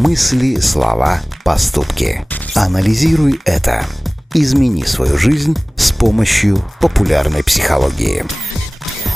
Мысли, слова, поступки. Анализируй это. Измени свою жизнь с помощью популярной психологии.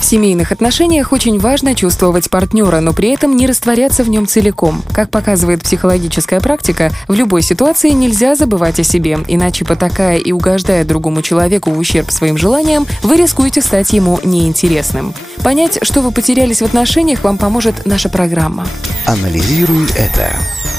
В семейных отношениях очень важно чувствовать партнера, но при этом не растворяться в нем целиком. Как показывает психологическая практика, в любой ситуации нельзя забывать о себе, иначе потакая и угождая другому человеку в ущерб своим желаниям, вы рискуете стать ему неинтересным. Понять, что вы потерялись в отношениях, вам поможет наша программа. Анализируй это.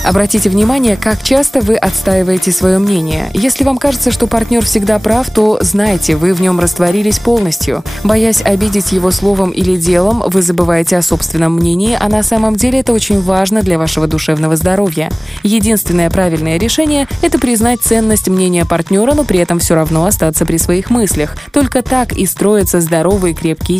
Обратите внимание, как часто вы отстаиваете свое мнение. Если вам кажется, что партнер всегда прав, то знайте, вы в нем растворились полностью. Боясь обидеть его словом или делом, вы забываете о собственном мнении, а на самом деле это очень важно для вашего душевного здоровья. Единственное правильное решение – это признать ценность мнения партнера, но при этом все равно остаться при своих мыслях. Только так и строятся здоровые крепкие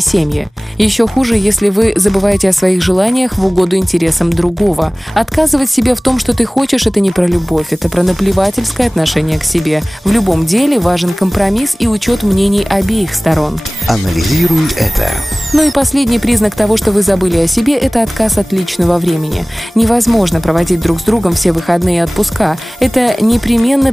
семьи. Еще хуже, если вы забываете о своих желаниях в угоду интересам другого. Отказывать себе в том, что ты хочешь, это не про любовь, это про наплевательское отношение к себе. В любом деле важен компромисс и учет мнений обеих сторон. Анализируй это. Ну и последний признак того, что вы забыли о себе, это отказ от личного времени. Невозможно проводить друг с другом все выходные отпуска. Это непременно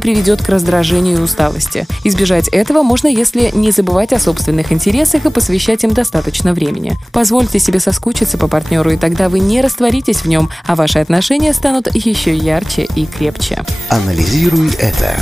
приведет к раздражению и усталости. Избежать этого можно, если не забывать о собственных интересах и посвящать им достаточно времени. Позвольте себе соскучиться по партнеру, и тогда вы не растворитесь в нем, а ваши отношения станут еще ярче и крепче. Анализируй это.